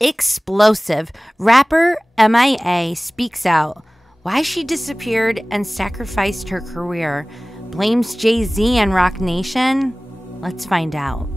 Explosive. Rapper MIA speaks out why she disappeared and sacrificed her career. Blames Jay Z and Roc Nation? Let's find out.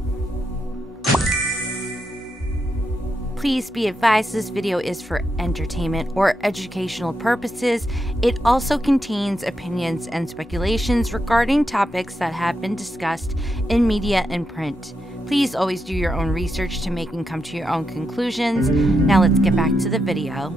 Please be advised this video is for entertainment or educational purposes. It also contains opinions and speculations regarding topics that have been discussed in media and print. Please always do your own research to make and come to your own conclusions. Now let's get back to the video.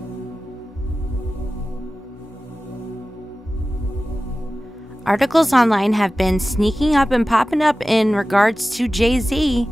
Articles online have been sneaking up and popping up in regards to Jay Z.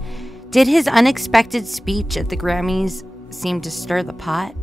Did his unexpected speech at the Grammys seem to stir the pot?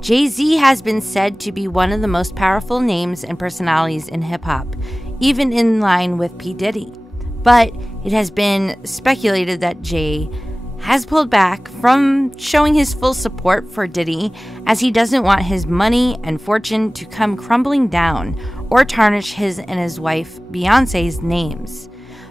Jay Z has been said to be one of the most powerful names and personalities in hip hop, even in line with P. Diddy. But it has been speculated that Jay has pulled back from showing his full support for Diddy as he doesn't want his money and fortune to come crumbling down or tarnish his and his wife Beyonce's names.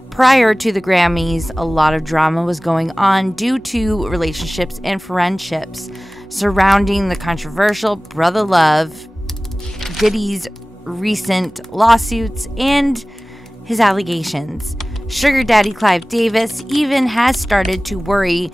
Prior to the Grammys, a lot of drama was going on due to relationships and friendships surrounding the controversial Brother Love, Diddy's recent lawsuits, and his allegations. Sugar Daddy Clive Davis even has started to worry,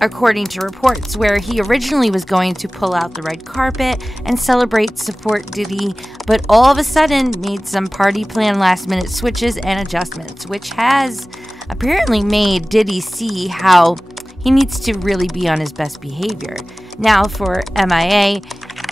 according to reports, where he originally was going to pull out the red carpet and celebrate support Diddy, but all of a sudden made some party plan last minute switches and adjustments, which has apparently made Diddy see how he needs to really be on his best behavior. Now, for MIA,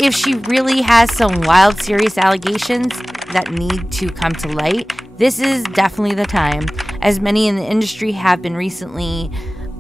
if she really has some wild, serious allegations that need to come to light, this is definitely the time as many in the industry have been recently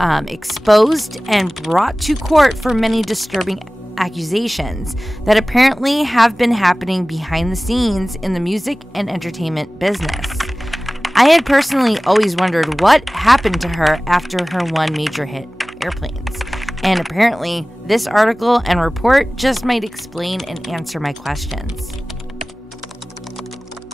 um, exposed and brought to court for many disturbing accusations that apparently have been happening behind the scenes in the music and entertainment business. I had personally always wondered what happened to her after her one major hit, Airplanes. And apparently, this article and report just might explain and answer my questions.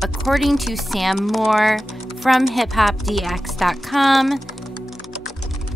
According to Sam Moore from hiphopdx.com,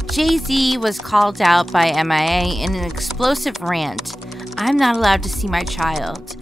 Jay Z was called out by MIA in an explosive rant I'm not allowed to see my child.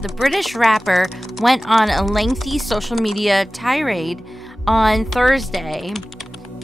The British rapper went on a lengthy social media tirade on Thursday,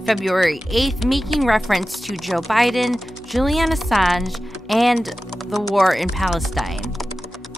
February 8th, making reference to Joe Biden, Julian Assange, and the war in Palestine.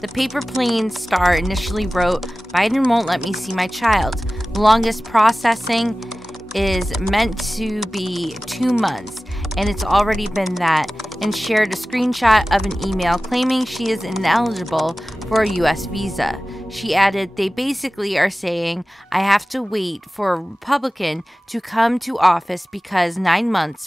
The paper plane star initially wrote, Biden won't let me see my child. The longest processing is meant to be two months, and it's already been that, and shared a screenshot of an email claiming she is ineligible for a U.S. visa. She added, They basically are saying I have to wait for a Republican to come to office because nine months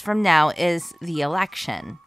from now is the election.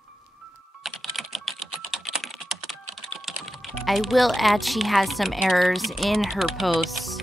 I will add she has some errors in her posts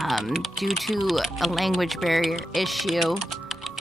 um, due to a language barrier issue,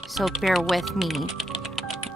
so bear with me.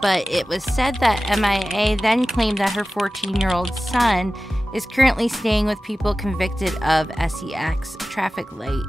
But it was said that MIA then claimed that her 14 year old son is currently staying with people convicted of SEX traffic light.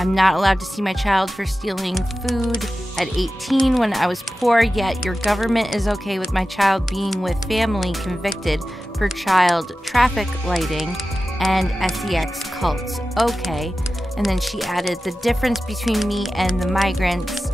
I'm not allowed to see my child for stealing food at 18 when I was poor, yet your government is okay with my child being with family convicted for child traffic lighting and SEX cults. Okay. And then she added the difference between me and the migrants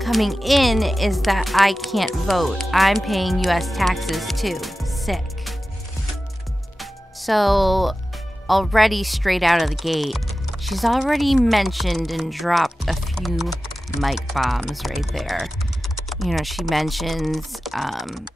coming in is that I can't vote. I'm paying US taxes too. Sick. So, already straight out of the gate, she's already mentioned and dropped a few mic bombs right there. You know, she mentions um,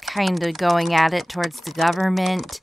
kind of going at it towards the government,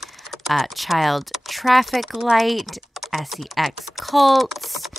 uh, child traffic light, SEX cults,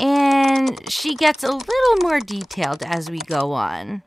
and she gets a little more detailed as we go on.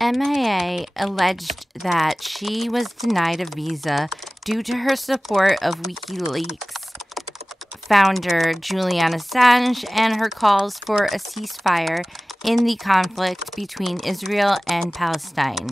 MIA alleged that she was denied a visa due to her support of WikiLeaks founder Julian Assange and her calls for a ceasefire in the conflict between Israel and Palestine.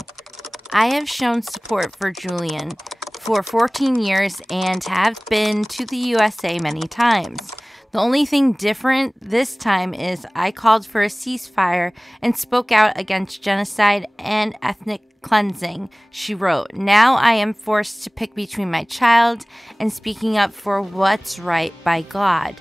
I have shown support for Julian for 14 years and have been to the USA many times. The only thing different this time is I called for a ceasefire and spoke out against genocide and ethnic cleansing. She wrote, Now I am forced to pick between my child and speaking up for what's right by God.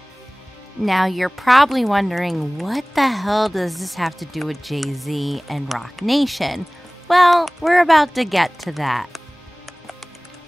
Now you're probably wondering, what the hell does this have to do with Jay Z and Roc Nation? Well, we're about to get to that.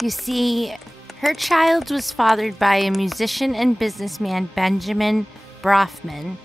You see, her child was fathered by a musician and businessman, Benjamin Bronfman,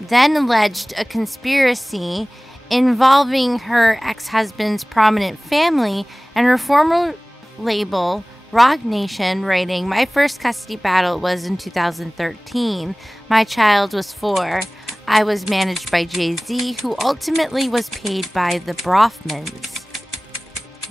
then alleged a conspiracy involving her ex husband's prominent family and her former label, Roc Nation, writing, My first custody battle was in 2013. My child was four. I was managed by Jay Z, who ultimately was paid by the Bronfmans.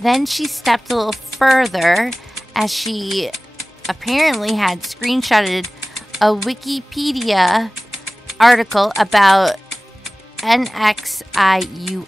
Then she stepped a little further as she apparently had screenshotted a Wikipedia article about NXIVM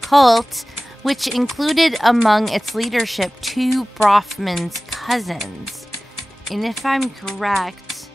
cult, which included among its leadership two Bronfman's cousins. And if I'm correct,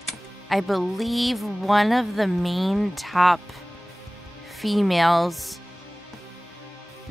I believe one of the main top females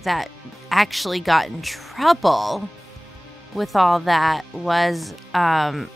that actually got in trouble with all that was um,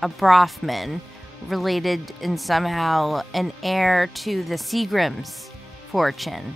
a Bronfman related and somehow an heir to the Seagrams fortune.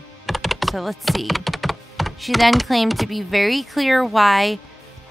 So let's see. She then claimed to be very clear why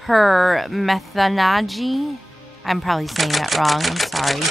her methodology, I'm probably saying that wrong, I'm sorry,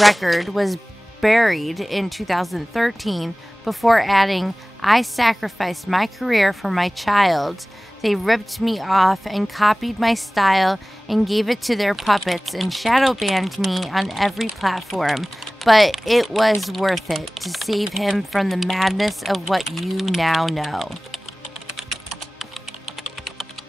record was buried in 2013 before adding, I sacrificed my career for my child they ripped me off and copied my style and gave it to their puppets and shadow banned me on every platform. But it was worth it to save him from the madness of what you now know.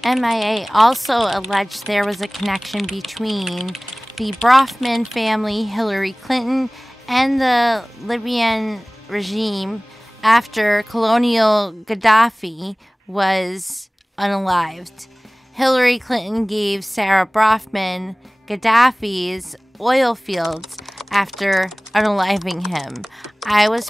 MIA also alleged there was a connection between the Bronfman family, Hillary Clinton, and the Libyan regime after Colonel Gaddafi was unalived. Hillary Clinton gave Sarah Bronfman Gaddafi's oil fields after unaliving him. I was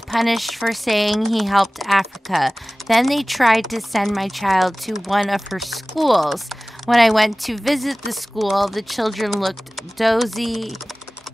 punished for saying he helped Africa. Then they tried to send my child to one of her schools. When I went to visit the school, the children looked dozy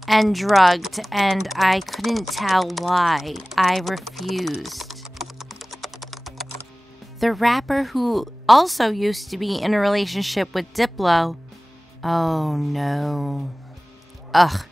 and drugged, and I couldn't tell why. I refused. The rapper who also used to be in a relationship with Diplo. Oh no. Ugh.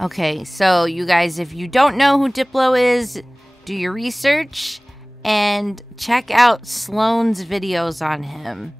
Okay, so you guys, if you don't know who Diplo is, do your research and check out Sloan's videos on him.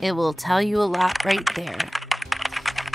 It will tell you a lot right there.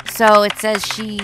So it says she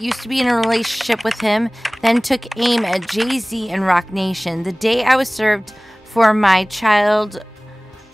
used to be in a relationship with him, then took aim at Jay Z and Roc Nation. The day I was served for my child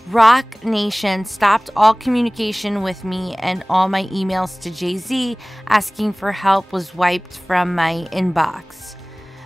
Roc Nation stopped all communication with me, and all my emails to Jay Z asking for help was wiped from my inbox.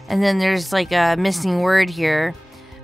And then there's like a missing word here.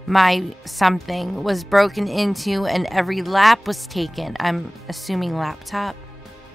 My something was broken into, and every lap was taken. I'm assuming laptop,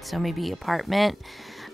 so maybe apartment.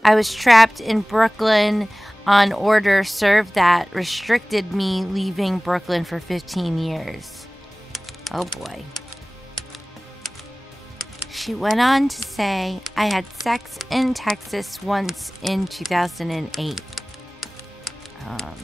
I was trapped in Brooklyn on order served that restricted me leaving Brooklyn for 15 years. Oh boy. She went on to say, I had sex in Texas once in 2008. Um,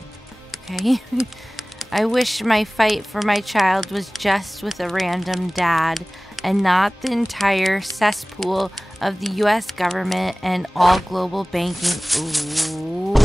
okay. I wish my fight for my child was just with a random dad and not the entire cesspool of the US government and all global banking. Ooh,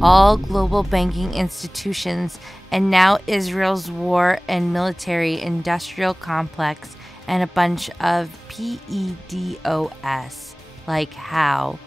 all global banking institutions, and now Israel's war and military industrial complex, and a bunch of PEDOS. Like how?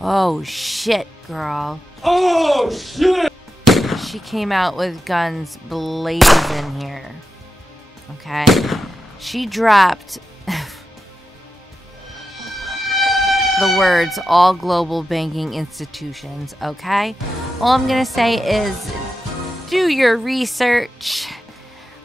Oh shit, girl. Oh shit! She came out with guns blazing here. Okay? She dropped the words all global banking institutions, okay? All I'm going to say is do your research.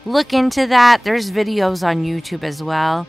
Look into that. There's videos on YouTube as well.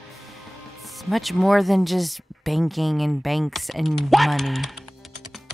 It's much more than just banking and banks and what? money.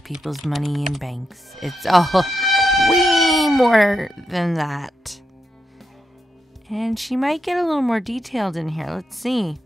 people's money in banks. It's all way more than that. And she might get a little more detailed in here. Let's see.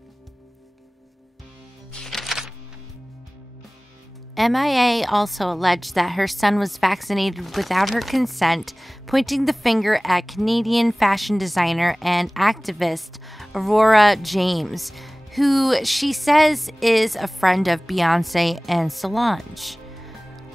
MIA also alleged that her son was vaccinated without her consent, pointing the finger at Canadian fashion designer and activist Aurora James, who she says is a friend of Beyonce and Solange.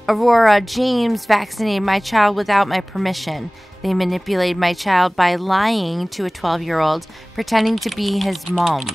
Aurora James vaccinated my child without my permission. They manipulated my child by lying to a 12 year old, pretending to be his mom.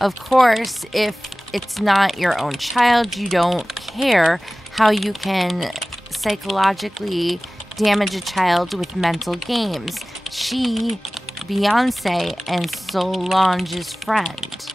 Of course, if it's not your own child, you don't care how you can psychologically damage a child with mental games. She, Beyonce, and Solange's friend.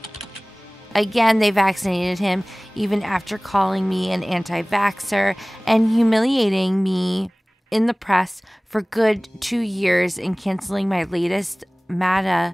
Again, they vaccinated him even after calling me an anti vaxxer and humiliating me in the press for good two years and canceling my latest MATA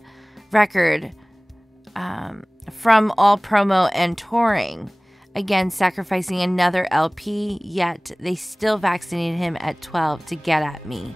record um, from all promo and touring. Again, sacrificing another LP, yet they still vaccinated him at 12 to get at me.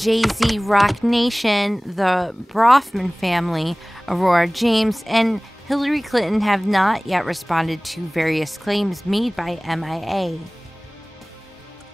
Jay Z, Roc Nation, the Bronfman family, Aurora James, and Hillary Clinton have not yet responded to various claims made by MIA.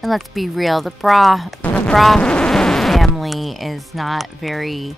And let's be real, the Bra the Bronfman family is not very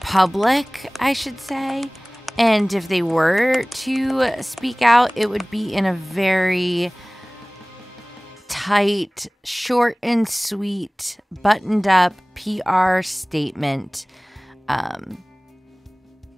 public, I should say. And if they were to speak out, it would be in a very tight, short and sweet, buttoned up PR statement. Um,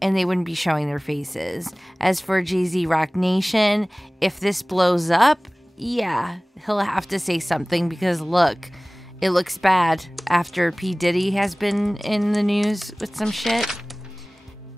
and they wouldn't be showing their faces. As for Jay Z Roc Nation, if this blows up, yeah, he'll have to say something because look, it looks bad after P. Diddy has been in the news with some shit.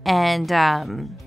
And um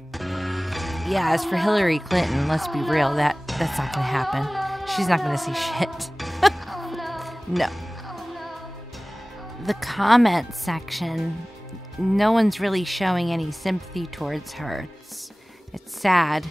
yeah, as for Hillary Clinton, let's be real, that that's not gonna happen. She's not gonna say shit. No. The comment section, no one's really showing any sympathy towards her. It's it's sad.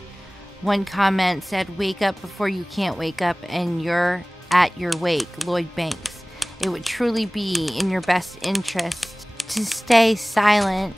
One comment said, Wake up before you can't wake up, and you're at your wake, Lloyd Banks. It would truly be in your best interest to stay silent.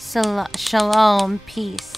Shalom, peace.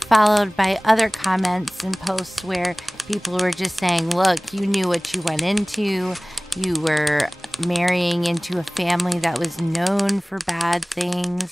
Followed by other comments and posts where people were just saying, Look, you knew what you went into. You were marrying into a family that was known for bad things.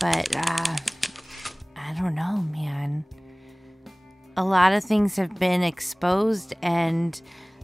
But, uh, I don't know, man. A lot of things have been exposed and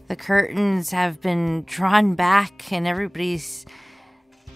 the curtains have been drawn back and everybody's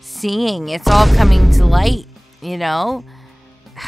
seeing it's all coming to light, you know?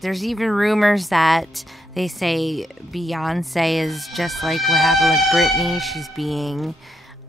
There's even rumors that they say Beyonce is just like what happened with Britney. She's being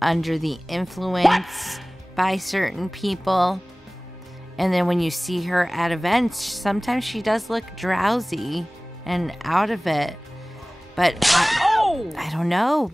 under the influence by certain people. And then when you see her at events, sometimes she does look drowsy and out of it. But I, oh! I don't know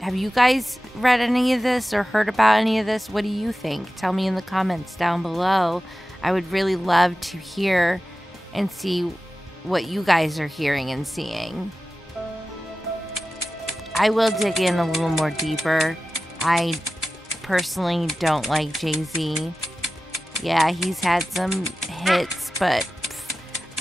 have you guys read any of this or heard about any of this? What do you think? Tell me in the comments down below. I would really love to hear and see what you guys are hearing and seeing. I will dig in a little more deeper. I personally don't like Jay Z. Yeah, he's had some hits, but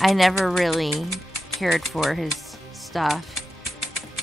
I never really cared for his stuff.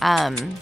Um,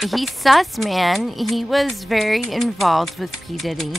He's sus, man. He was very involved with P. Diddy.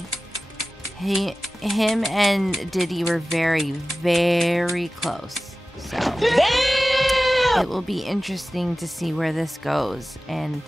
He, him and Diddy were very, very close. So Damn! it will be interesting to see where this goes. And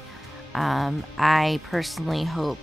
um, I personally hope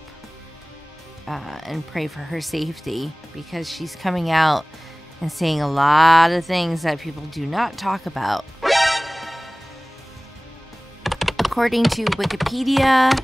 uh, and pray for her safety because she's coming out and saying a lot of things that people do not talk about. According to Wikipedia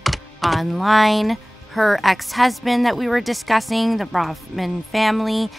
online, her ex husband that we were discussing, the Rothman family,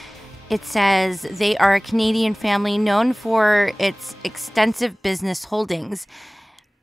it says they are a Canadian family known for its extensive business holdings.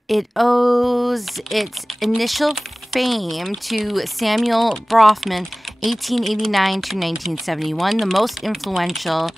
It owes its initial fame to Samuel Bronfman, 1889 to 1971, the most influential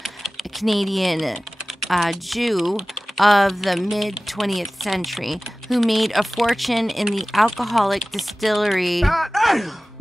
Canadian uh, Jew of the mid 20th century who made a fortune in the alcoholic distillery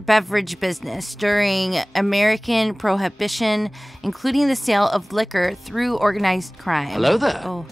beverage business during American Prohibition, including the sale of liquor through organized crime. Hello there. Oh,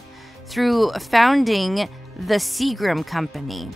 through founding the Seagram Company,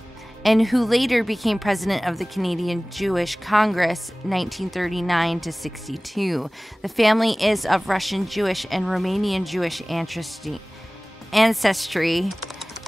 and who later became president of the Canadian Jewish Congress 1939 to 62. The family is of Russian Jewish and Romanian Jewish ancestry.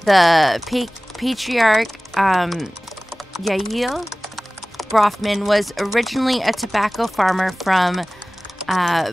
The pa- patriarch um, Yael Bronfman was originally a tobacco farmer from uh.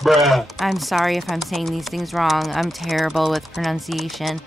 Bruh. I'm sorry if I'm saying these things wrong. I'm terrible with pronunciation.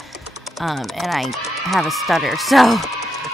Um, and I have a stutter. So,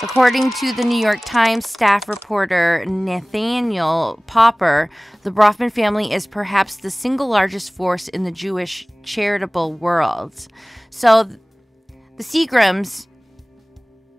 according to the New York Times staff reporter Nathaniel Popper, the Bronfman family is perhaps the single largest force in the Jewish charitable world. So, the Seagrams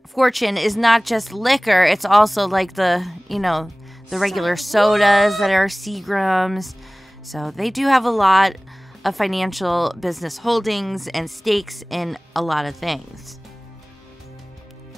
fortune is not just liquor, it's also like the, you know, the regular sodas that are Seagrams. So they do have a lot of financial business holdings and stakes in a lot of things.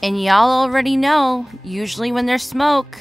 And y'all already know, usually when there's smoke,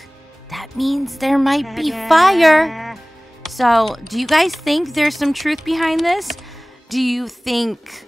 that means there might be fire. So, do you guys think there's some truth behind this? Do you think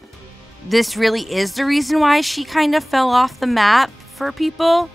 this really is the reason why she kind of fell off the map for people?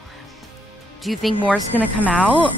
Do you think more is going to come out?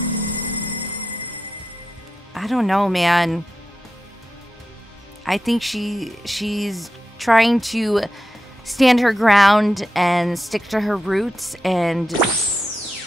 I don't know, man. I think she she's trying to stand her ground and stick to her roots and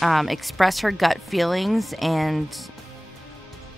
um, express her gut feelings and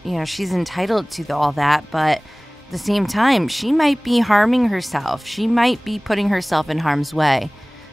you know she's entitled to all that but at the same time she might be harming herself she might be putting herself in harm's way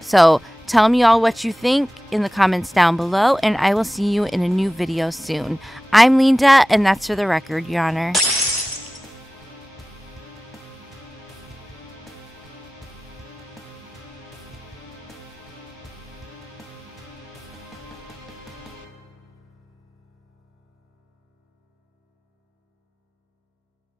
so tell me all what you think in the comments down below and i will see you in a new video soon. I'm linda and that's for the record your honor